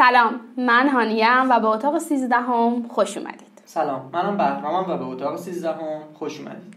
سلام. من هانیم و به اتاق سیزدهم خوش اومدید. سلام. منم بهرامم و به اتاق سیزدهم خوش اومدید.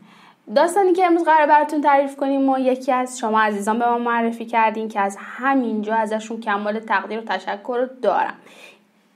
داستانی که امروز قرار براتون تعریف کنیم و یکی از شما عزیزان به ما معرفی کردین که از همینجا ازشون کمال تقدیر و تشکر رو دارم.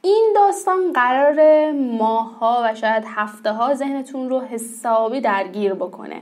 این داستان قرار ماها و شاید هفته ها ذهنتون رو حسابی درگیر بکنه.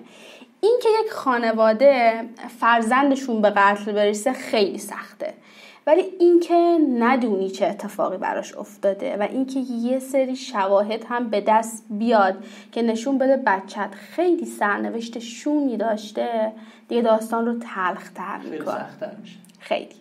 اینکه یک خانواده فرزندشون به قتل برسه خیلی سخته. ولی اینکه ندونی چه اتفاقی براش افتاده و اینکه یه سری شواهد هم به دست بیاد که نشون بده بچت خیلی سرنوشت شونی داشته دیگه داستان رو تلختر می‌کنه. خیلی.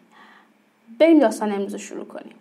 بریم داستان امروز رو شروع کنیم.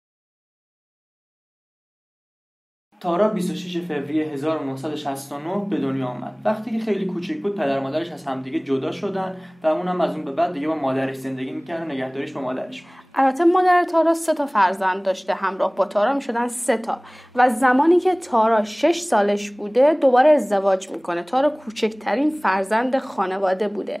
تارا 26 فوریه 1969 به دنیا آمد. وقتی که خیلی کوچیک بود پدر مادرش از همدیگه جدا شدن و اونم از اون به بعد دیگه با مادرش زندگی می‌کرد و نگهداریش با مادرش. البته مادر تارا سه تا فرزند داشته همراه با تارا می‌شدن سه تا و زمانی که تارا شش سالش بوده دوباره ازدواج می‌کنه تارا کوچکترین فرزند خانواده بوده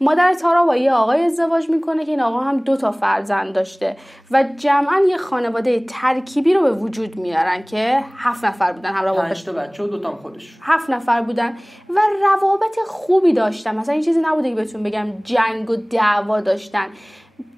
مادر تارا با یه آقای ازدواج می‌کنه که این آقا هم دو تا فرزند داشته و جمعا یه خانواده ترکیبی رو به وجود میارن که هفت نفر بودن پنج تا بچه و دو تا خودش هفت نفر بودن و روابط خوبی داشتن. مثلا این چیزی نبوده که بهتون بگم جنگ و دعوا داشتن.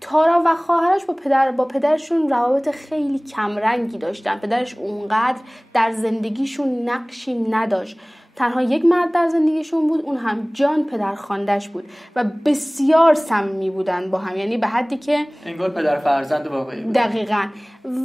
تارا و خواهرش با پدر با پدرشون روابط خیلی کمرنگی داشتن. پدرش اونقدر در زندگیشون نقشی نداشت. تنها یک مرد در زندگیشون بود اون هم جان پدر خاندش بود و بسیار سمی بودن با هم. یعنی به حدی که انگار پدر فرزند واقعی بود. دقیقا.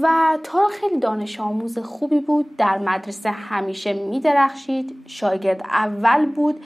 و تارا خیلی دانش آموز خوبی بود. در مدرسه همیشه میدرخشید. شاگرد اول بود.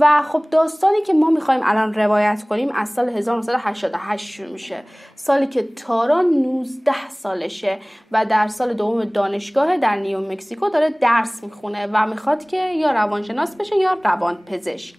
و خب داستانی که ما می‌خوایم الان روایت کنیم از سال 1988 شروع میشه. سالی که تارا 19 سالشه و در سال دوم دانشگاه در نیو مکسیکو داره درس می‌خونه و می‌خواد که یا روانشناس بشه یا روان پزشک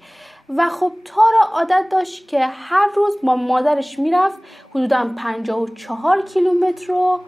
و خب تارا عادت داشت که هر روز با مادرش می‌رفت حدودا 54 کیلومتر رو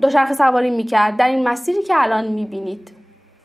دوچرخه سواری می‌کرد. در این مسیری که الان می‌بینید.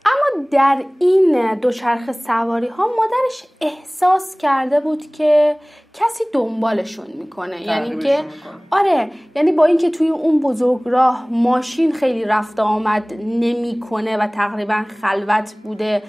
اما در این دوچرخه سواری ها مادرش احساس کرده بود که کسی دنبالشون می‌کنه. یعنی که آره یعنی با اینکه توی اون بزرگ راه ماشین خیلی رفته آمد نمی‌کنه و تقریبا خلوت بوده.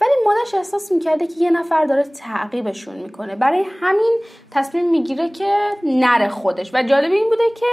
ولی مادرش احساس می‌کرده که یه نفر داره تعقیبشون می‌کنه. برای همین تصمیم می‌گیره که نره خودش. و جالب این بوده که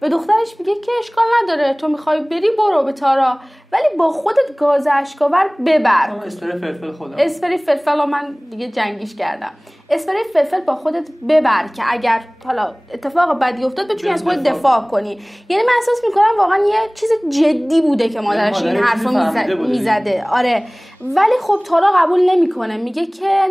به دخترش میگه که اشکال نداره تو می‌خوای بری برو به تارا. ولی با خودت گاز اشکاور ببر. اسپری فلفل خودم. اسپری فلفل من دیگه جنگیش کردم. اسپری فلفل با خودت ببر که اگر حالا اتفاق بدی افتاد بتونی از خودت دفاع کنی. یعنی من احساس می‌کنم واقعا یه چیز جدی بوده که مادرش این حرف رو می‌زده. آره. ولی خب تارا قبول نمی‌کنه. میگه که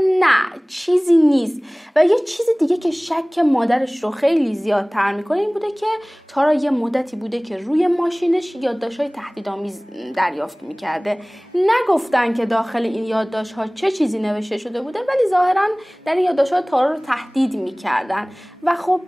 نه چیزی نیست. و یه چیز دیگه که شک مادرش رو خیلی زیادتر می‌کنه این بوده که تارا یه مدتی بوده که روی ماشینش یادداشت‌های تهدیدآمیز دریافت می‌کرده. نگفتن که داخل این یادداشت ها چه چیزی نوشته شده بوده ولی ظاهرا در این یادداشت ها تارا رو تهدید می‌کردن و خب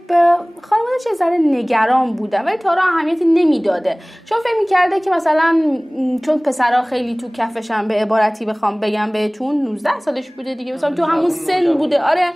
خانوادهش چه ذره نگران بودن ولی تارا اهمیتی نمی‌داده. چون فکر می‌کرده که مثلا چون پسرها خیلی تو کفشن به عبارتی بخوام بگم بهتون 19 سالش بوده دیگه مثلا تو همون سن بوده. آره.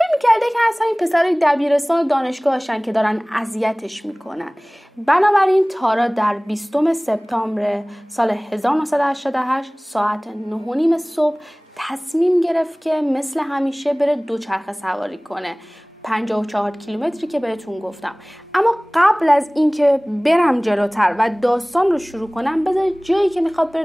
فکر می‌کرده که اصلا این پسرای دبیرستان و دانشگاهشن که دارن اذیتش می‌کنن. بنابراین تارا در 20 سپتامبر سال 1988 ساعت 9 صبح تصمیم گرفت که مثل همیشه بره دوچرخه سواری کنه. 54 کیلومتری که بهتون گفتم. اما قبل از اینکه برم جلوتر و داستان رو شروع کنم بذارید جایی که می‌خواد بره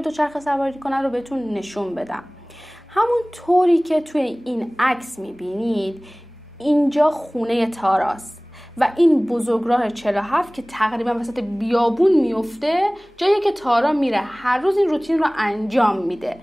دوچرخه سواری کنه رو بهتون نشون بدم. همون طوری که توی این عکس می‌بینید اینجا خونه تاراست و این بزرگراه 47 که تقریبا وسط بیابون میفته جایی که تارا میره. هر روز این روتین رو انجام میده.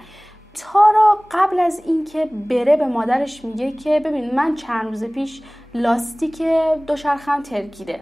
تارا قبل از اینکه بره به مادرش میگه که ببین من چند روز پیش لاستیک دوچرخم ترکیده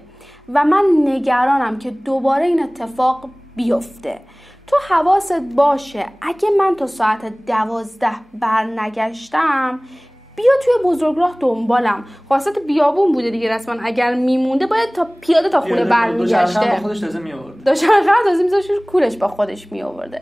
و من نگرانم که دوباره این اتفاق بیفته. تو حواست باشه. اگه من تا ساعت دوازده برنگشتم بیا توی بزرگراه دنبالم. خواست بیابون بوده دیگه رسما. اگر میمونده باید تا پیاده تا خونه برمیگشته. خودش تازه می آورد تازه میذاشت کولش با خودش می آورده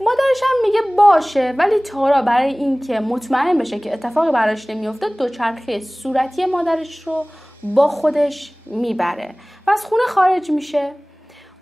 مادرش هم میگه باشه ولی تارا برای اینکه مطمئن بشه که اتفاقی براش نمیافته دوچرخه صورتی مادرش رو با خودش می‌بره. و از خونه خارج میشه.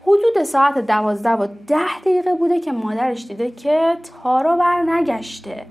حدود ساعت دوازده و ده دقیقه بوده که مادرش دیده که تارا بر نگشته.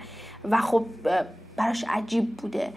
و خب براش عجیب بوده.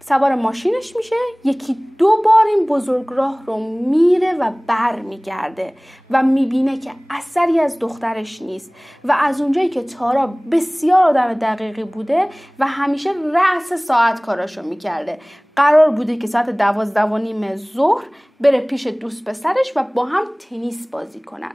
سوار ماشینش میشه یکی دو بار این بزرگراه رو میره و بر میگرده و می‌بینه که اثری از دخترش نیست. و از اونجایی که تارا بسیار آدم دقیقی بوده و همیشه رأس ساعت کاراشو می‌کرده. قرار بوده که ساعت دوازده و نیم ظهر بره پیش دوست پسرش و با هم تنیس بازی کنن.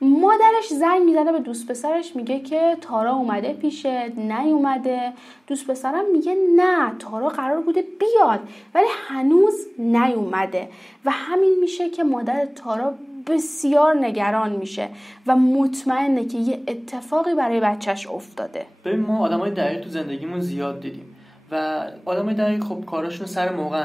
مادرش زنگ می‌زنه به دوست پسرش میگه که تارا اومده پیشه نیومده. دوست پسرم میگه نه تارا قرار بوده بیاد ولی هنوز نیومده. و همین میشه که مادر تارا بسیار نگران میشه و مطمئنه که یه اتفاقی برای بچهش افتاده. ببین ما آدمای دقیق تو زندگیمون زیاد دیدیم. و آدم دقیق خب کاراشون سر موقع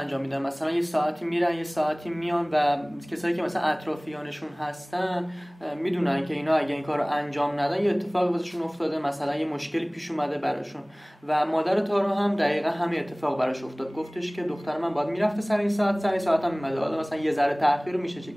انجام میدن. مثلا یه ساعتی میرن یه ساعتی میان و کسایی که مثلا اطرافیانشون هستن می‌دونن که اینا اگه این کار رو انجام ندن یه اتفاقی واسهشون افتاده. مثلا یه مشکلی پیش اومده براشون. و مادر تارو هم دقیقا همین اتفاق براش افتاد. گفتش که دختر من باید می‌رفته سر این ساعت سر این ساعت هم میمده مثلا یه ذره تاخیر میشه چه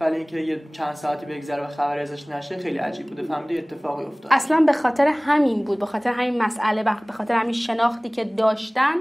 ولی اینکه یه چند ساعتی بگذره و خبری ازش نشه خیلی عجیب بوده فهمیده اتفاقی افتاد. اصلا به خاطر همین بود به خاطر همین مسئله به خاطر همین شناختی که داشتن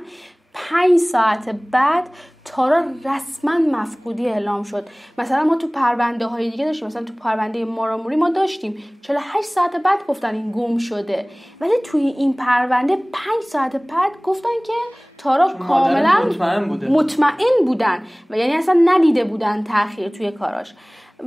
پنج ساعت بعد تارا رسما مفقودی اعلام شد. مثلا ما تو پرونده های دیگه داشتیم. مثلا تو پرونده ماراموری ما داشتیم. 48 ساعت بعد گفتن این گم شده. ولی توی این پرونده 5 ساعت بعد گفتن که تارا کاملا مطمئن, بوده. مطمئن بودن و یعنی اصلا ندیده بودن تاخیر توی کاراش.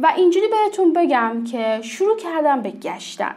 و اینجوری بهتون بگم که شروع کردم به گشتن.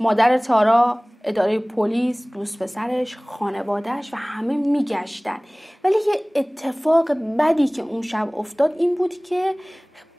مادر تارا اداره پلیس دوست پسرش خانوادهش و همه میگشتن. ولی یه اتفاق بدی که اون شب افتاد این بود که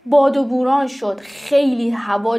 باد و بوران شد. خیلی هوا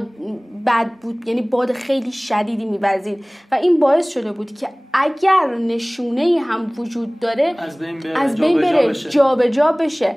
بد بود یعنی باد خیلی شدیدی میوزید و این باعث شده بود که اگر نشونه هم وجود داره از بین بره, از بین بره جابجا جا بشه.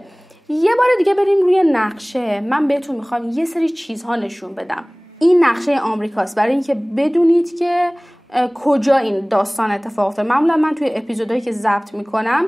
یه بار دیگه بریم روی نقشه. من بهتون می‌خوام یه سری چیزها نشون بدم. این نقشه آمریکاست. برای اینکه بدونید که کجا این داستان اتفاق افتاد معمولا من توی اپیزودهایی که ضبط می‌کنم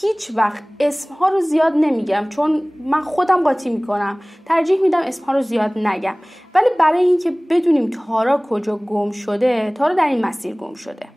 هیچ وقت اسمها رو زیاد نمیگم چون من خودم قاطی می‌کنم. ترجیح میدم اسمها رو زیاد نگم. ولی برای اینکه بدونیم تارا کجا گم شده تارا در این مسیر گم شده.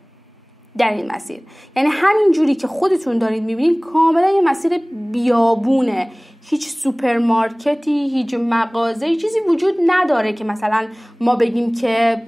در این مسیر. یعنی همین جوری که خودتون دارید می‌بینید کاملا یه مسیر بیابونه. هیچ سوپرمارکتی هیچ مغازه چیزی وجود نداره که مثلا ما بگیم که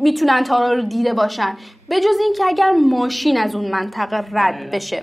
می‌تونن تارا رو دیده باشن. به جز اینکه اگر ماشین از اون منطقه رد. بشه.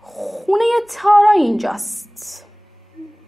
خونه تارا اینجاست.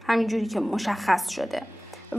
همینجوری که مشخص شده.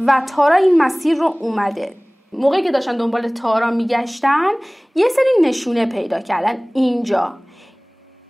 و تارا این مسیر رو اومده. موقعی که داشتن دنبال تارا میگشتن یه سری نشونه پیدا کردن اینجا.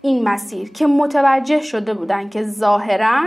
این مسیر که متوجه شده بودن که ظاهرا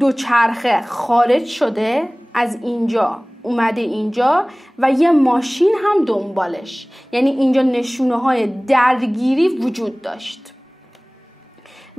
دوچرخه خارج شده از اینجا اومده اینجا و یه ماشین هم دنبالش. یعنی اینجا نشونه های درگیری وجود داشت.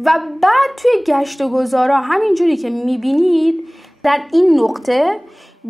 و بعد توی گشت و گذارا همینجوری که می‌بینید در این نقطه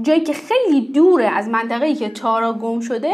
جایی که خیلی دوره از منطقه‌ای که تارا گم شده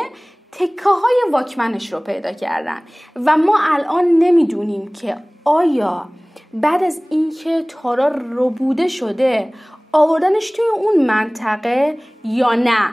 تکه های واکمنش رو پیدا کردن. و ما الان نمی‌دونیم که آیا بعد از اینکه تارا ربوده شده آوردنش توی اون منطقه یا نه.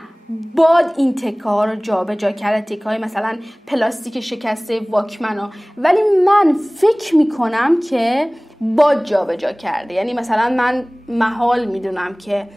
باد این تکه ها رو جابجا کرده تکه های مثلا پلاستیک شکسته واکمنا ولی من فکر می‌کنم که باد جابجا کرده. یعنی مثلا من محال می‌دونم که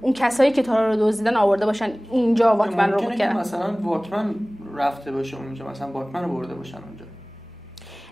اون کسایی که تارا رو دزدیدن آورده باشن اینجا واکمن رو کردن مثلا واکمن رفته باشه اونجا مثلا واکمن رو برده باشن اونجا.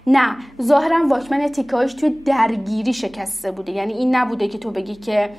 نه ظاهرا واکمن تیکاش توی درگیری شکسته بوده. یعنی این نبوده که تو بگی که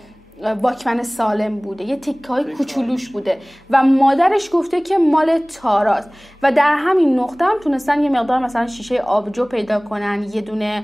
واکمن سالم بوده. یه تیکه های کوچولوش بوده. و مادرش گفته که مال تاراست. و در همین نقطه هم تونستن یه مقدار مثلا شیشه آبجو پیدا کنن یه دونه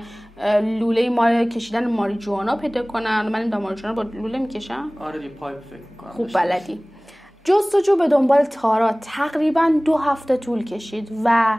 لوله مال کشیدن ماریجوانا پیدا کنن. من این ماریجوانا با لوله می‌کشم. آره پایپ فکر می‌کنم. خوب بلدی. جستجو به دنبال تارا. تقریبا دو هفته طول کشید و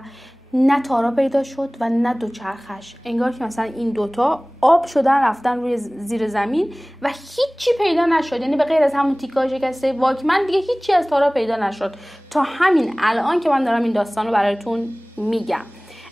نه تارا پیدا شد و نه دوچرخش انگار که مثلا این دوتا آب شدن رفتن روی زیر زمین و هیچی پیدا نشد. یعنی به غیر از همون تیکای شکسته واکمن دیگه هیچی از تارا پیدا نشد. تا همین الان که من دارم این داستان رو براتون میگم.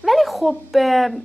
ولی خب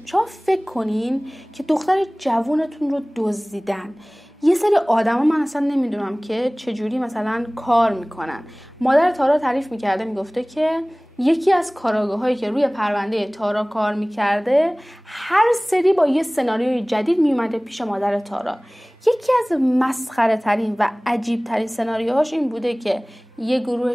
شما فکر کنین که دختر جوونتون رو دزدیدن. یه سری آدما من اصلا نمی‌دونم که چجوری مثلا کار می‌کنن. مادر تارا تعریف می‌کرده می‌گفته که یکی از کاراگاه هایی که روی پرونده تارا کار می‌کرده هر سری با یه سناریوی جدید میومده پیش مادر تارا. یکی از مسخره ترین و عجیب ترین سناریوهاش این بوده که یه گروه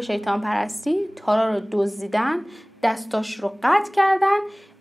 شیطان پرستی تارا رو دزدیدن دستاش رو قطع کردن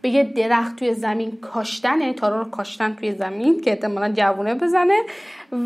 به یه درخت توی زمین کاشتن یعنی تارا رو کاشتن توی زمین که احتمالا جوونه بزنه.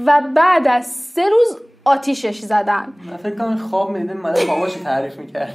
و بعد از سه روز آتیشش زدن. من فکر کنم خواب میده من باباش تعریف می‌کرده.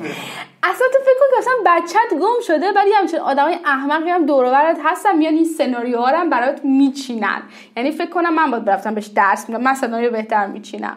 اصلا تو فکر کن که اصلا بچت گم شده ولی همچنین آدمای احمقی هم دور هستن میان این سناریوها رو هم برات میچینن. یعنی فکر کنم من باید برفتم بهش درس میدم من سناریو بهتر میچینم.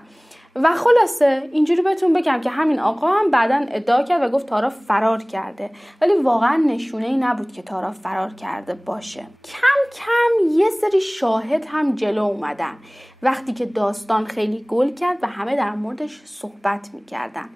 و خلاصه اینجوری بهتون بگم که همین آقا هم بعدا ادعا کرد و گفت تارا فرار کرده. ولی واقعا نشونه ای نبود که تارا فرار کرده باشه. کم کم یه سری شاهد هم جلو اومدن. وقتی که داستان خیلی گل کرد و همه در موردش صحبت می‌کردن.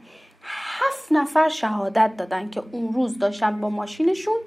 هفت نفر شهادت دادن که اون روز داشتن با ماشینشون.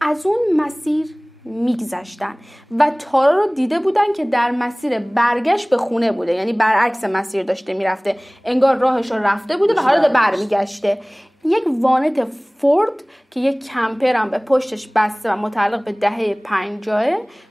از اون مسیر میگذشتن. و تارا رو دیده بودن که در مسیر برگشت به خونه بوده. یعنی برعکس مسیر داشته می‌رفته. انگار راهش رو رفته بوده و حالا برمیگشته. یک وانت فورد که یک کمپر هم به پشتش بسته و متعلق به دهه پنجاه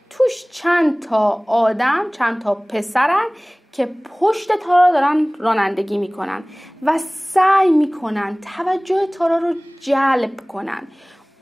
توش چند تا آدم چند تا پسرن که پشت تارا دارن رانندگی می‌کنن و سعی می‌کنن توجه تارا رو جلب کنن.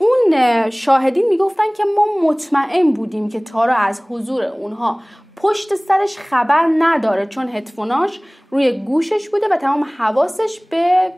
اون شاهدین می‌گفتن که ما مطمئن بودیم که تارا از حضور اونها پشت سرش خبر نداره چون هدفوناش روی گوشش بوده و تمام حواسش به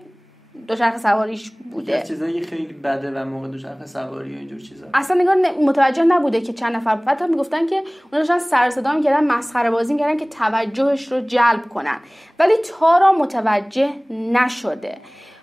دوچرخه سواریش بوده. چیزایی خیلی بده و موقع دوچرخه سواری و اینجور چیزا. اصلا نگار متوجه نبوده که چند نفر. حتی می‌گفتن که اونا داشتن سر صدا می‌کردن مسخره بازی می‌کردن که توجهش رو جلب کنن. ولی تارا متوجه نشده.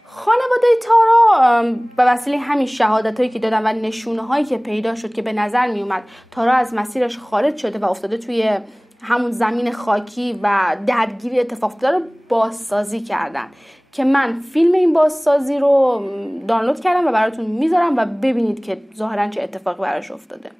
خانواده تارا به وسیله همین شهادت هایی که دادن و نشونه هایی که پیدا شد که به نظر می اومد تارا از مسیرش خارج شده و افتاده توی همون زمین خاکی و درگیری اتفاق افتاده رو بازسازی کردن. که من فیلم این بازسازی رو دانلود کردم و براتون می‌ذارم و ببینید که ظاهرا چه اتفاقی براش افتاده.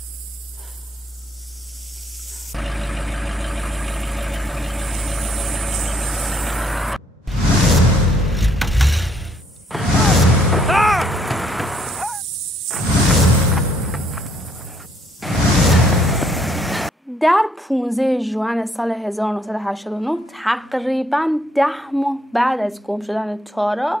در 15 ژوئن سال 1989 تقریبا ده ماه بعد از گم شدن تارا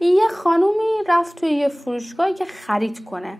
یه خانومی رفت توی یه فروشگاهی که خرید کنه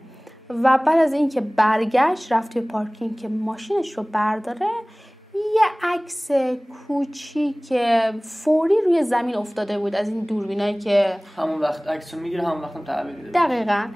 و بعد از اینکه برگشت رفت توی پارکینگ که ماشینش رو برداره یه عکس کوچیک فوری روی زمین افتاده بود از این دوربینایی که همون وقت عکس رو می‌گیره همون وقت هم دقیقا.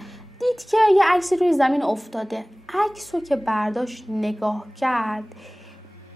دید که یه عکسی روی زمین افتاده. عکس رو که برداشت نگاه کرد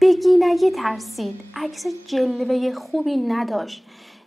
بگی نگی ترسید. عکس جلوه خوبی نداشت.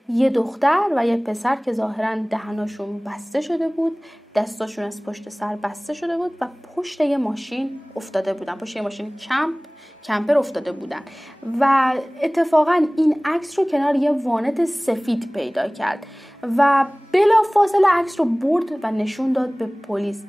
یه دختر و یه پسر که ظاهرا دهناشون بسته شده بود دستاشون از پشت سر بسته شده بود و پشت یه ماشین افتاده بودن. پشت یه ماشین کمپ کمپر افتاده بودن. و اتفاقا این عکس رو کنار یه وانت سفید پیدا کرد. و بلا فاصله عکس رو برد و نشون داد به پلیس.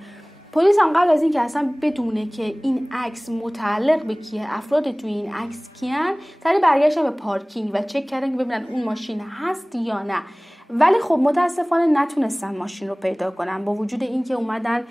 پلیس هم قبل از اینکه اصلا بدونه که این عکس متعلق به کیه افراد توی این عکس کیان سری برگشتن به پارکینگ و چک کردن که ببینن اون ماشین هست یا نه. ولی خب متاسفانه نتونستن ماشین رو پیدا کنن. با وجود اینکه اومدن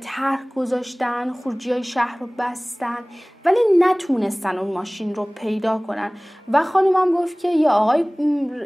طرح گذاشتن خروجی های شهر رو بستن ولی نتونستن اون ماشین رو پیدا کنن. و خانومم گفت که یه آقای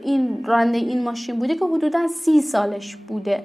این راننده این ماشین بوده که حدودا سی سالش بوده.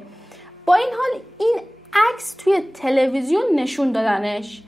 با این حال این عکس توی تلویزیون نشون دادنش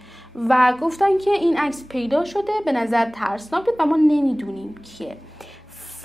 و گفتن که این عکس پیدا شده به نظر ترسناک و ما نمی‌دونیم کیه.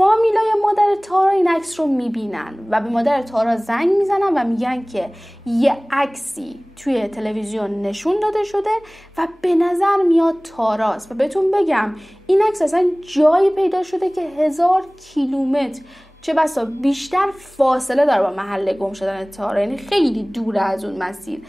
فامیلای مادر تارا این عکس رو می‌بینن و به مادر تارا زنگ می‌زنن و میگن که یه عکسی توی تلویزیون نشون داده شده و به نظر میاد تاراست. و بهتون بگم این عکس اصلا جایی پیدا شده که هزار کیلومتر چه بسا بیشتر فاصله داره با محل گم شدن تارا. یعنی خیلی دور از اون مسیر.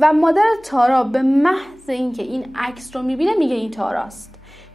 و مادر تارا به محض اینکه این عکس رو می‌بینه میگه این تاراست.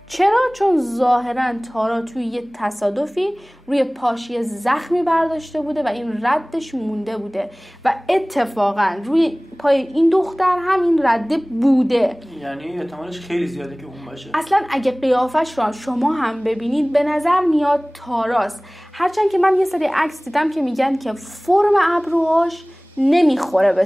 چرا؟ چون ظاهرا تارا توی یه تصادفی روی پاشی زخمی برداشته بوده و این ردش مونده بوده و اتفاقا روی پای این دختر هم این رده بوده. یعنی احتمالش خیلی زیاده که اون باشه. اصلا اگه قیافش رو شما هم ببینید به نظر میاد تاراست. هرچند که من یه سری عکس دیدم که میگن که فرم ابروهاش نمی‌خوره به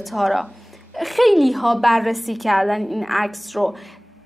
تارا. خیلی ها بررسی کردن این عکس رو.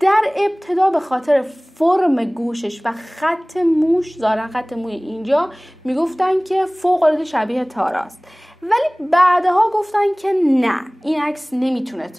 در ابتدا به خاطر فرم گوشش و خط موش زارن خط موی اینجا می‌گفتن که فوق العاده شبیه تاراست ولی بعدها گفتن که نه این عکس نمی‌تونه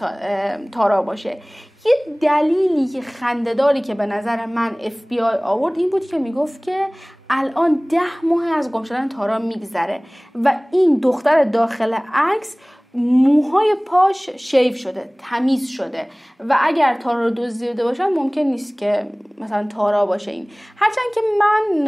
تارا باشه. یه دلیلی که خندهداری که به نظر من اف بی آی آورد این بود که می‌گفت که الان ده ماه از گم شدن تارا میگذره و این دختر داخل عکس موهای پاش شیف شده تمیز شده. و اگر تارا رو دزدیده باشن ممکن نیست که مثلا تارا باشه این. هرچند که من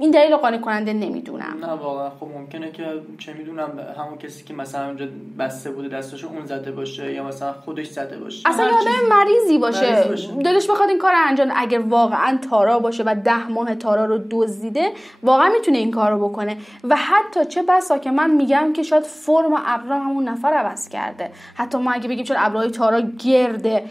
این دلیل قانع کننده نمی‌دونم. نه واقعا. خب ممکنه که چه می‌دونم همون کسی که مثلا اونجا بسته بوده دستش اون زده باشه یا مثلا خودش زده باشه. اصلا آدم مریضی باشه. باشه. دلش بخواد این کار انجام اگر واقعا تارا باشه و ده ماه تارا رو دزدیده واقعا می‌تونه این کار رو بکنه. و حتی چه بسا که من میگم که شاید فرم ابرا همون نفر عوض کرده. حتی ما اگه بگیم چون ابروهای تارا گرده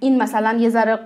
این مثلا یه ذره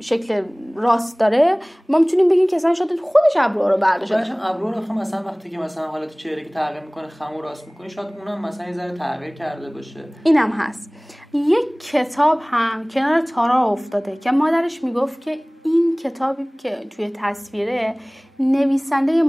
شکل راست داره ما می‌تونیم بگیم که اصلا شاید خودش ابرو رو برداشته. ابرو رو مثلا وقتی که مثلا حالت چهره که تغییر می‌کنه خمو راست می‌کنه شاید اونم مثلا یه ذره تغییر کرده باشه. اینم هست. یک کتاب هم کنار تارا افتاده که مادرش می‌گفت که این کتابی که توی تصویره نویسنده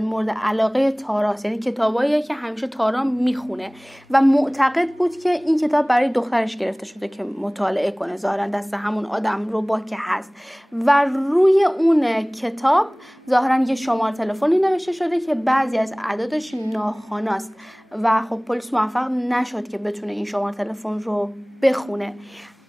مورد علاقه تاراست. یعنی کتابایی که همیشه تارا می‌خونه. و معتقد بود که این کتاب برای دخترش گرفته شده که مطالعه کنه. ظاهرا دست همون آدم رو با که هست. و روی اون کتاب ظاهرا یه شماره تلفنی نوشته شده که بعضی از اعدادش ناخواناست و خب پلیس موفق نشد که بتونه این شماره تلفن رو بخونه.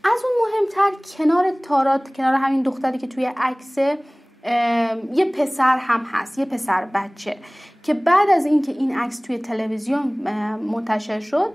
از اون مهمتر کنار تارات کنار همین دختری که توی عکس یه پسر هم هست یه پسر بچه که بعد از اینکه این عکس توی تلویزیون منتشر شد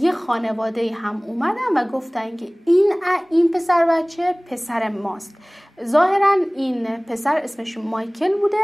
یه خانواده هم اومدن و گفتن که این این پسر بچه پسر ماست. ظاهرا این پسر اسمش مایکل بوده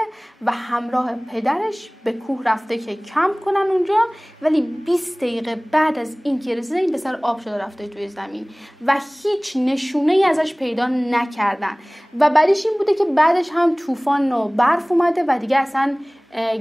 و همراه پدرش به کوه رفته که کمپ کنن اونجا ولی 20 دقیقه بعد از این که رسیده این پسر آب شده رفته توی زمین و هیچ نشونه ای ازش پیدا نکردن. و بعدش این بوده که بعدش هم طوفان و برف اومده و دیگه اصلا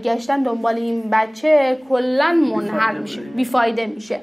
گشتن دنبال این بچه کلا منحل میشه. بیفایده میشه.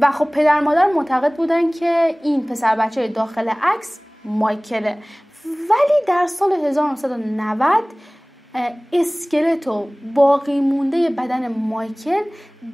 و خب پدر مادر معتقد بودن که این پسر بچه داخل عکس مایکله. ولی در سال 1990 اسکلت و باقی مونده بدن مایکل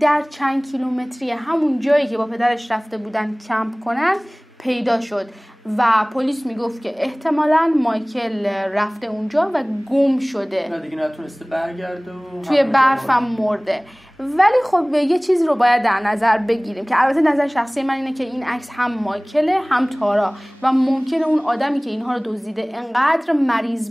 در چند کیلومتری همون جایی که با پدرش رفته بودن کمپ کنن پیدا شد. و پلیس می‌گفت که احتمالا مایکل رفته اونجا و گم شده. نه دیگه نتونسته برگرده و توی برف هم مرده. ولی خب یه چیزی رو باید در نظر بگیریم که البته نظر شخصی من اینه که این عکس هم مایکله هم تارا و ممکنه اون آدمی که اینها رو دزدیده انقدر مریض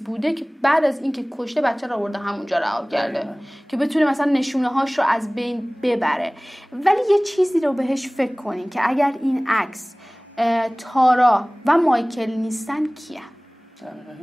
بوده که بعد از اینکه کشته بچه رو آورده همونجا رها کرده که بتونه مثلا نشونه هاش رو از بین ببره. ولی یه چیزی رو بهش فکر کنین که اگر این عکس تارا و مایکل نیستن کیه؟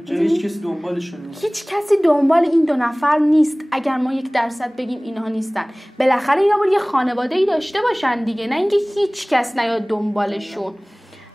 هیچ کسی دنبالشون نیست. هیچ کسی دنبال این دو نفر نیست. اگر ما یک درصد بگیم اینها نیستن. بالاخره اینا باید یه خانواده ای داشته باشن دیگه. نه اینکه هیچ کس نیاد دنبالشون.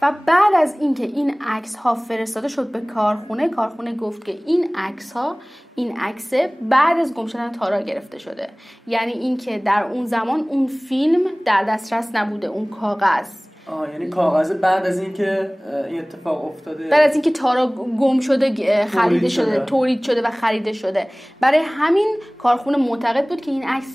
و بعد از اینکه این عکس ها فرستاده شد به کارخونه کارخونه گفت که این عکس ها این عکس بعد از گم شدن تارا گرفته شده. یعنی اینکه در اون زمان اون فیلم در دسترس نبوده اون کاغذ. آه یعنی کاغذ بعد از اینکه این اتفاق افتاده. بعد از اینکه تارا گم شده خریده شده تولید شده و خریده شده. برای همین کارخونه معتقد بود که این عکس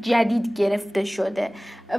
جدید گرفته شده.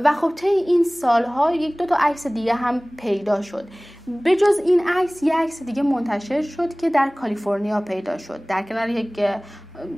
و خب طی این سالها یک دو تا عکس دیگه هم پیدا شد. به جز این عکس یه عکس دیگه منتشر شد که در کالیفرنیا پیدا شد. در کنار یک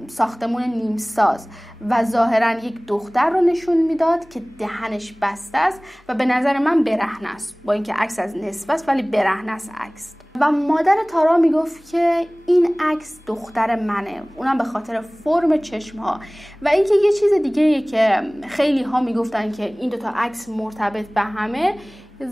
ساختمون نیمساز و ظاهرا یک دختر رو نشون می‌داد که دهنش بسته است و به نظر من برهنه است. با اینکه عکس از نصف است ولی برهنه است عکس. و مادر تارا می‌گفت که این عکس دختر منه. اونم به خاطر فرم چشم ها و اینکه یه چیز دیگه که خیلی ها می‌گفتن که این دوتا عکس مرتبط به همه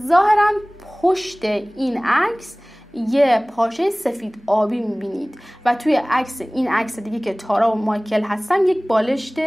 ظاهرا پشت این عکس یه پاشه سفید آبی می‌بینید. و توی عکس این عکس دیگه که تارا و مایکل هستن یک بالشت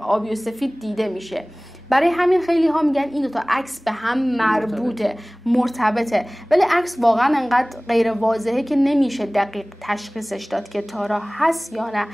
آبی و سفید دیده میشه. برای همین خیلی ها میگن این دوتا عکس به هم مربوطه مرتبطه. ولی عکس واقعا انقدر غیر واضحه که نمیشه دقیق تشخیصش داد که تارا هست یا نه.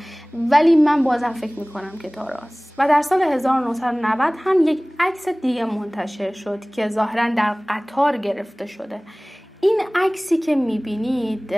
ولی من بازم فکر می‌کنم که تاراست و در سال 1990 هم یک عکس دیگه منتشر شد که ظاهرا در قطار گرفته شده. این عکسی که می‌بینید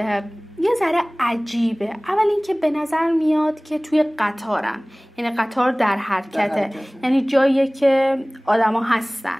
یه ذره عجیبه. اول اینکه به نظر میاد که توی قطارن. یعنی قطار در حرکته. یعنی جایی که آدما هستن.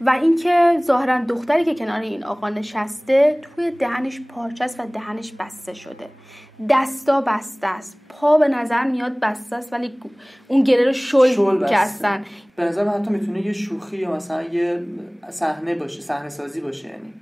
و اینکه ظاهرا دختری که کنار این آقا نشسته توی دهنش پارچه است و دهنش بسته شده. دستا بسته است. پا به نظر میاد بسته است ولی اون گره رو شل کردن به نظر حتی می‌تونه یه شوخی یا مثلا یه صحنه باشه صحنه سازی باشه یعنی.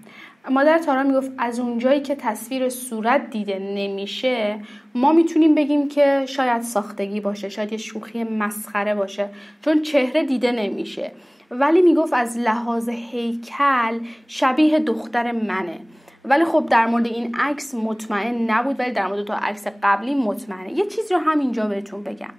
مادر تارا می‌گفت از اونجایی که تصویر صورت دیده نمیشه ما می‌تونیم بگیم که شاید ساختگی باشه شاید یه شوخی مسخره باشه چون چهره دیده نمیشه. ولی می‌گفت از لحاظ هیکل شبیه دختر منه. ولی خب در مورد این عکس مطمئن نبود ولی در مورد تو عکس قبلی مطمئنه. یه چیز رو همینجا بهتون بگم.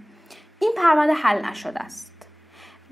این پرونده حل نشده است.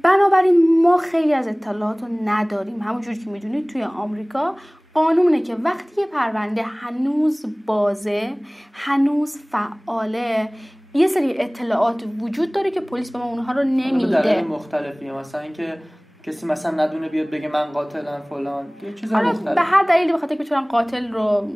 بنابراین ما خیلی از اطلاعات رو نداریم. همونجور که می‌دونید توی آمریکا قانونه که وقتی یه پرونده هنوز بازه هنوز فعاله یه سری اطلاعات وجود داره که پلیس به ما اونها رو نمیده. مختلفیه. مثلا اینکه کسی مثلا ندونه بیاد بگه من قاتلم فلان یه چیز آره به هر دلیلی بخاطر که بتونن قاتل رو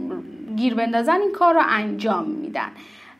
گیر بندازن این کار رو انجام میدن.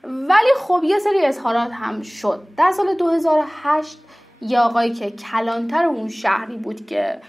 ولی خب یه سری اظهارات هم شد. در سال 2008 یه آقایی که کلانتر اون شهری بود که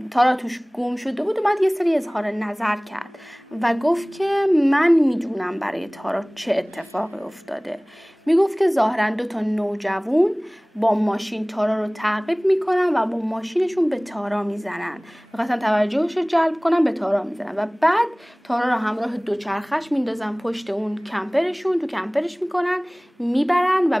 تارا توش گم شده بود اومد یه سری اظهار نظر کرد و گفت که من می‌دونم برای تارا چه اتفاقی افتاده. می‌گفت که ظاهرا دو تا نوجوون با ماشین تارا رو تعقیب می‌کنن و با ماشینشون به تارا می‌زنن. می‌خواستن توجهش رو جلب کنن به تارا می‌زنن. و بعد تارا رو همراه دوچرخش میندازن پشت اون کمپرشون. تو کمپرش می‌کنن می‌برن و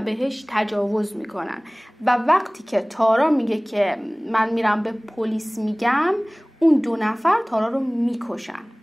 بهش تجاوز می‌کنن. و وقتی که تارا میگه که من میرم به پلیس میگم اون دو نفر تارا رو می‌کشن.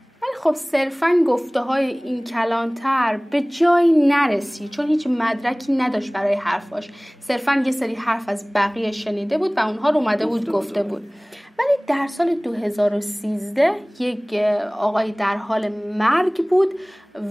خب صرفا گفته های این کلانتر به جایی نرسی چون هیچ مدرکی نداشت برای حرفاش. صرفا یه سری حرف از بقیه شنیده بود و اونها رو اومده بود گفته بود. ولی در سال 2013 یک آقای در حال مرگ بود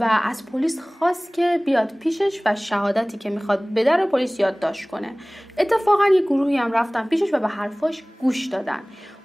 و از پلیس خواست که بیاد پیشش و شهادتی که می‌خواد به در پلیس یادداشت کنه. اتفاقا یه گروهی هم رفتن پیشش و به حرفاش گوش دادن.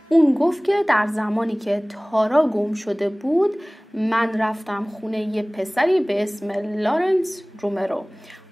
اون گفت که در زمانی که تارا گم شده بود من رفتم خونه یه پسری به اسم لارنس رومرو.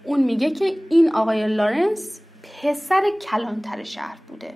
اون میگه که این آقای لارنس پسر کلانتر شهر بوده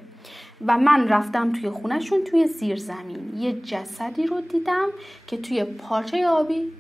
و من رفتم توی خونهشون توی زیر زمین یه جسدی رو دیدم که توی پارچه آبی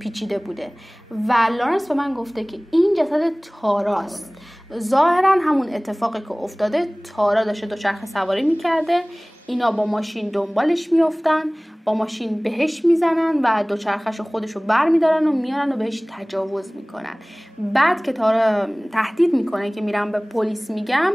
پیچیده بوده و لارنس به من گفته که این جسد تاراست. ظاهرا همون اتفاقی که افتاده تارا داشته دوچرخه سواری می‌کرده. اینا با ماشین دنبالش میافتن با ماشین بهش می‌زنن و دوچرخش خودش رو بر میدارن و میارن و بهش تجاوز می‌کنن. بعد که تارا تهدید می‌کنه که میرم به پلیس میگم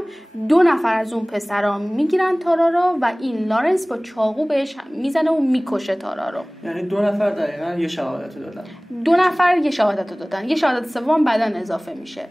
دو نفر از اون پسرا می‌گیرن تارا رو و این لارنس با چاقو بهش می‌زنه و می‌کشه تارا رو. یعنی دو نفر دقیقا یه شهادت دادن. دو نفر یه شهادت دادن. یه شهادت سوم بعدا اضافه میشه.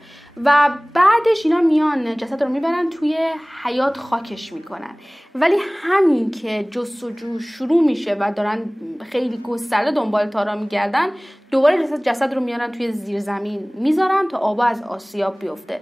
و بعدش اینا میان جسد رو می‌برن توی حیات خاکش می‌کنن. ولی همین که جستجو شروع میشه و دارن خیلی گسترده دنبال تارا میگردن دوباره جسد, رو میارن توی زیر زمین. می‌ذارن تا آبا از آسیاب بیفته.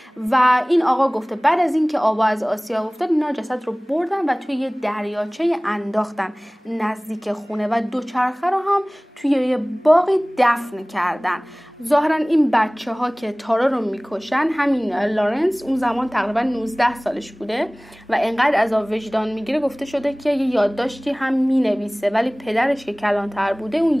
و این آقا گفته بعد از اینکه آبا از آسیاب افتاد اینا جسد رو بردن و توی یه دریاچه انداختن. نزدیک خونه و دوچرخه رو هم توی یه باقی دفن کردن. ظاهرا این بچه ها که تارا رو می‌کشن همین لارنس اون زمان تقریبا 19 سالش بوده و انقدر از وجدان می‌گیره گفته شده که یه یادداشتی هم می‌نویسه. ولی پدرش که کلانتر بوده اون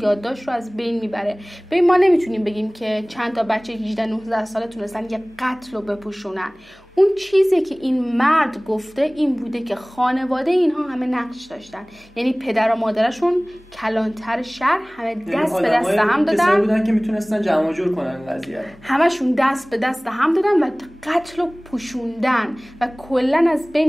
یادداشت رو از بین می‌بره. به ما نمی‌تونیم بگیم که چند تا بچه 18 19 ساله تونستن یه قتل رو بپوشونن. اون چیزی که این مرد گفته این بوده که خانواده اینها همه نقش داشتن. یعنی پدر و مادرشون کلانتر شهر همه یعنی دست به دست هم دادن. بودن که می‌تونستن جمع جور کنن قضیه همشون دست به دست هم دادن و قتل رو پوشوندن و کلا از بین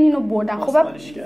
اینو بردن. خب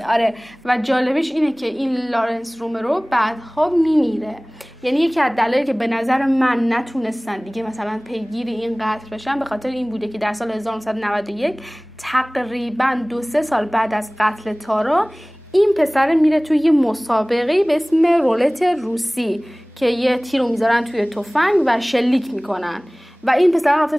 آره و جالبش اینه که این لارنس رومرو بعدها میمیره. یعنی یکی از دلایلی که به نظر من نتونستن دیگه مثلا پیگیر این قتل بشن به خاطر این بوده که در سال 1991 تقریبا دو سه سال بعد از قتل تارا این پسر میره توی یه مسابقه به اسم رولت روسی که یه تیر رو می‌ذارن توی تفنگ و شلیک می‌کنن. و این پسر رفته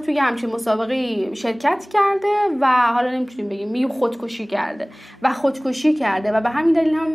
توی همچین مسابقه شرکت کرده و حالا نمی‌تونیم بگیم میگیم خودکشی کرده و خودکشی کرده و به همین دلیل هم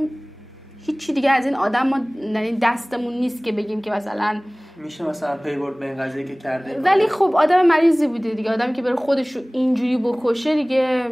هیچی دیگه از این آدم ما یعنی دستمون نیست که بگیم که مثلا میشه مثلا پیورد به این قضیه که کرده ولی خب آدم مریضی بوده دیگه. آدمی که بره خودش رو اینجوری بکشه دیگه,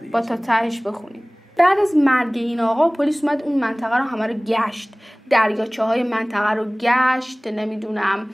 دیگه. با تا تهش بخونیم. بعد از مرگ این آقا پلیس اومد اون منطقه رو همه رو گشت. دریاچه های منطقه رو گشت. نمی‌دونم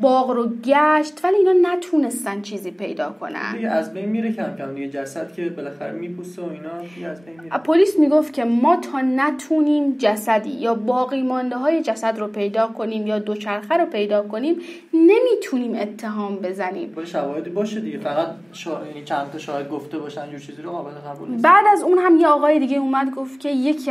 باغ رو گشت ولی اینا نتونستن چیزی پیدا کنن. دیگه از بین میره کم کم دیگه جسد که بالاخره میپوسه و اینا از بین میره. پلیس می‌گفت که ما تا نتونیم جسدی یا باقی مانده های جسد رو پیدا کنیم یا دوچرخه رو پیدا کنیم نمی‌تونیم اتهام بزنیم. باشه شواهدی باشه دیگه فقط شا... یعنی چند تا شاهد گفته باشن جور چیزی رو قابل قبول نیست. بعد از اون هم یه آقای دیگه اومد گفت که یکی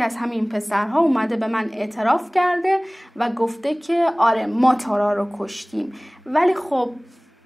از همین پسرها اومده به من اعتراف کرده و گفته که آره ما تارا رو کش ولی خب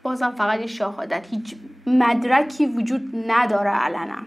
بازم فقط یه شهادت هیچ مدرکی وجود نداره علنا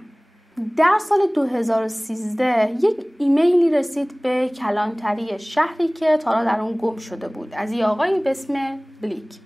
در سال 2013 یک ایمیلی رسید به کلانتری شهری که تارا در اون گم شده بود. از یه آقایی به اسم بلیک.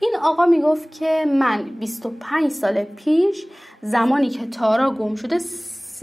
این آقا می‌گفت که من 25 سال پیش زمانی که تارا گم شده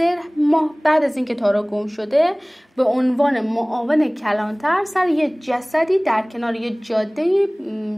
سه ماه بعد از اینکه تارا گم شده به عنوان معاون کلانتر سر یه جسدی در کنار یه جاده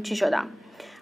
چی شدم؟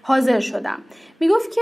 حاضر شدم. می‌گفت که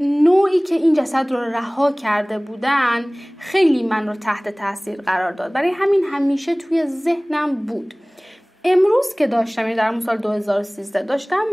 نوعی که این جسد رو رها کرده بودن خیلی من رو تحت تاثیر قرار داد. برای همین همیشه توی ذهنم بود. امروز که داشتم یعنی در سال 2013 داشتم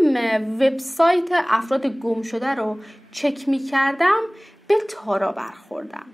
وبسایت افراد گم شده رو چک می کردم به تارا برخوردم.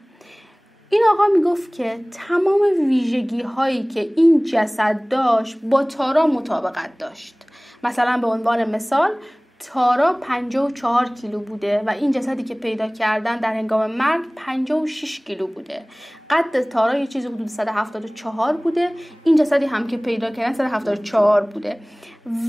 این آقا می‌گفت که تمام ویژگی هایی که این جسد داشت با تارا مطابقت داشت. مثلا به عنوان مثال تارا 54 کیلو بوده و این جسدی که پیدا کردن در هنگام مرگ 56 کیلو بوده. قد تارا یه چیزی حدود 174 بوده. این جسدی هم که پیدا کردن 174 بوده.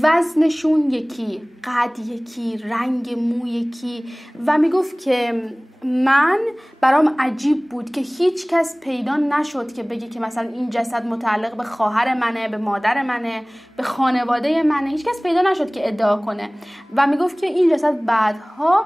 وزنشون یکی قد یکی رنگ مو یکی. و می‌گفت که من برام عجیب بود که هیچ کس پیدا نشد که بگه که مثلا این جسد متعلق به خواهر منه به مادر منه به خانواده منه. هیچ کس پیدا نشد که ادعا کنه. و می‌گفت که این جسد بعدها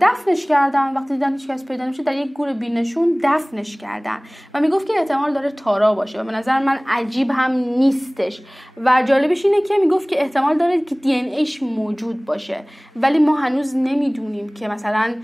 دفنش کردن. وقتی دیدن هیچ کس پیدا نمیشه در یک گور بینشون دفنش کردن. و می‌گفت که احتمال داره تارا باشه و به نظر من عجیب هم نیستش. و جالبش اینه که می‌گفت که احتمال داره که دی ایش موجود باشه. ولی ما هنوز نمی‌دونیم که مثلا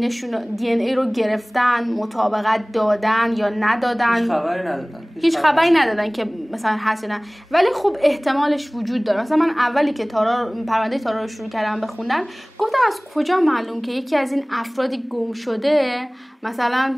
نشون دی ای رو گرفتن مطابقت دادن یا ندادن. هیچ خبری ندادن. هیچ خبری ندادن. که مثلا هست نه. ولی خب احتمالش وجود داره. مثلا من اولی که تارا پرونده تارا رو شروع کردم بخوندن گفتم از کجا معلوم که یکی از این افرادی گم شده مثلا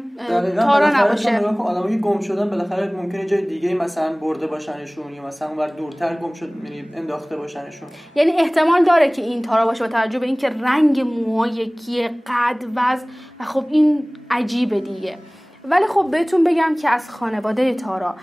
تارا نباشه. آدمایی گم شدن بالاخره ممکنه جای دیگه مثلا برده باشنشون یا مثلا اونور دورتر گم شد یعنی انداخته باشنشون. یعنی احتمال داره که این تارا باشه با توجه به اینکه رنگ موها یکی قد وزن و خب این عجیبه دیگه. ولی خب بهتون بگم که از خانواده تارا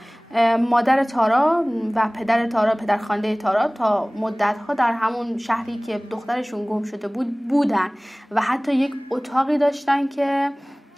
مادر تارا و پدر تارا پدر خانده تارا تا مدت ها در همون شهری که دخترشون گم شده بود بودن و حتی یک اتاقی داشتن که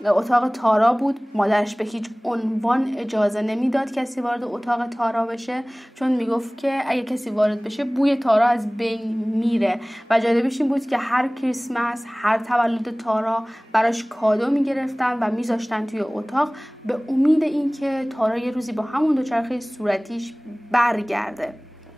اتاق تارا بود. مادرش به هیچ عنوان اجازه نمی‌داد کسی وارد اتاق تارا بشه چون می‌گفت که اگه کسی وارد بشه بوی تارا از بین میره. و جالبش این بود که هر کریسمس هر تولد تارا براش کادو می‌گرفتن و میذاشتن توی اتاق به امید اینکه تارا یه روزی با همون دوچرخه صورتیش برگرده.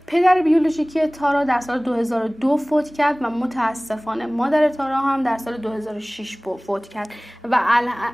پدر بیولوژیکی تارا در سال 2002 فوت کرد و متاسفانه مادر تارا هم در سال 2006 فوت کرد. و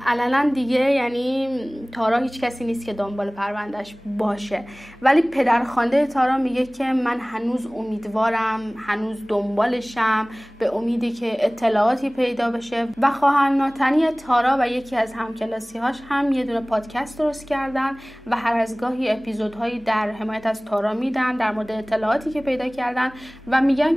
علنا دیگه یعنی تارا هیچ کسی نیست که دنبال پروندهش باشه. ولی پدرخوانده تارا میگه که من هنوز امیدوارم هنوز دنبالشم به امیدی که اطلاعاتی پیدا بشه. و خواهر ناتنی تارا و یکی از همکلاسیهاش هم یه دونه پادکست درست کردن و هر از گاهی اپیزودهایی در حمایت از تارا میدن در مورد اطلاعاتی که پیدا کردن و میگن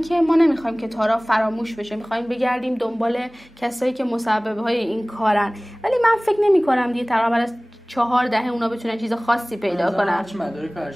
که ما نمی‌خوایم که تارا فراموش بشه. می‌خوایم بگردیم دنبال کسایی که مسببه های این کارن. ولی من فکر نمی کنم دیگه تقریبا از چهار دهه اونا بتونن چیز خاصی پیدا کنن.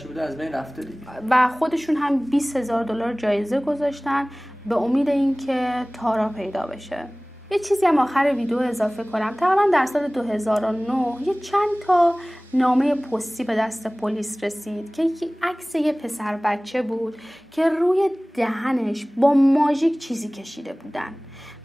بوده از بین رفته دیگه. و خودشون هم 20 هزار دلار جایزه گذاشتن به امید اینکه تارا پیدا بشه. یه چیزی هم آخر ویدیو اضافه کنم. تقریبا در سال 2009 یه چند تا نامه پستی به دست پلیس رسید که یکی عکس یه پسر بچه بود که روی دهنش با ماژیک چیزی کشیده بودن.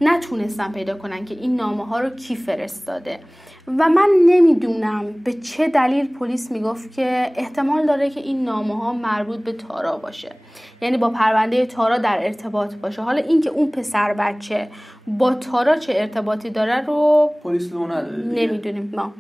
نتونستم پیدا کنن که این نامه ها رو کی فرستاده. و من نمی‌دونم به چه دلیل پلیس می‌گفت که احتمال داره که این نامه ها مربوط به تارا باشه. یعنی با پرونده تارا در ارتباط باشه. حالا اینکه اون پسر بچه با تارا چه ارتباطی داره رو پلیس رو نمی‌دونیم. ما.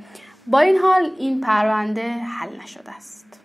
با این حال این پرونده حل نشده است.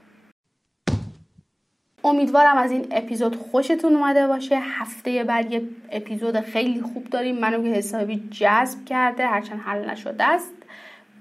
امیدوارم از این اپیزود خوشتون اومده باشه. هفته بعد یه اپیزود خیلی خوب داریم. منو که حسابی جذب کرده هرچند حل نشده است.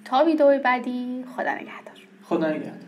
تا ویدئوی بعدی خدا نگهدار. خدا نگهدار.